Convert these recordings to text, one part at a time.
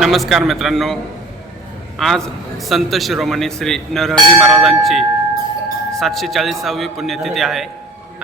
नमस्कार मित्रांनो. आज संत शिरोमणी श्री नरहरी महाराजांची सातशे चाळीसावी पुण्यतिथी आहे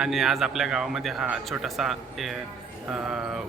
आणि आज आपल्या गावामध्ये हा छोटासा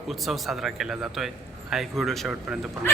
उत्सव साजरा केला जातो आहे हा एक व्हिडिओ शेवटपर्यंत पूर्ण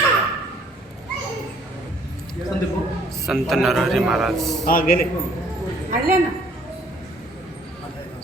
संत नरहरी महाराज.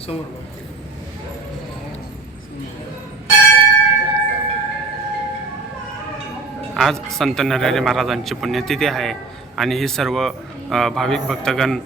समोर. आज संत नरहरी महाराजांची पुण्यतिथी आहे आणि हे सर्व भाविक भक्तगण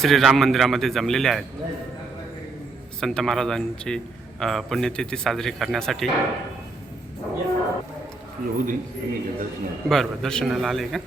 श्रीराम मंदिरामध्ये जमलेले आहेत. संत महाराजांची पुण्यतिथी साजरी करण्यासाठी. येऊ बरं बरं दर्शनाला आले का?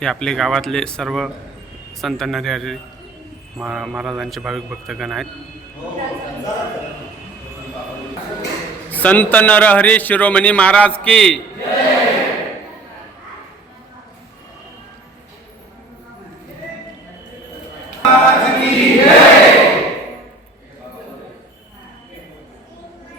हे आपले गावातले सर्व संत नरहरी महा महाराजांचे भाविक भक्तगण आहेत. संत नरहरी शिरोमणी महाराज की.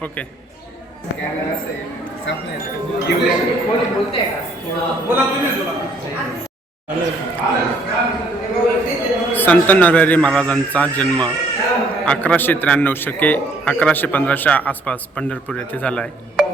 ओके. संत नरहरी महाराजांचा जन्म अकराशे त्र्याण्णव शके अकराशे पंधराच्या आसपास पंढरपूर येथे झाला आहे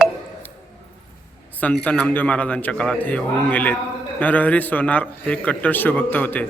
संत नामदेव महाराजांच्या काळात हे होऊन गेलेत. नरहरी सोनार हे कट्टर शिवभक्त होते.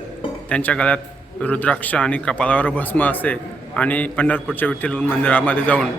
त्यांच्या गळ्यात रुद्राक्ष आणि कपालावर भस्म असे आणि पंढरपूरच्या विठ्ठल मंदिरामध्ये जाऊन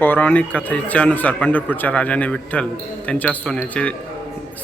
पौराणिक कथेच्यानुसार पंढरपूरच्या राजाने विठ्ठल त्यांच्या सोन्याचे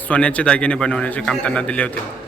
सोन्याचे दागिने बनवण्याचे काम त्यांना दिले होते.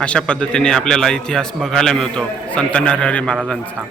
अशा पद्धतीने आपल्याला इतिहास बघायला मिळतो. संत नरहरी महाराजांचा.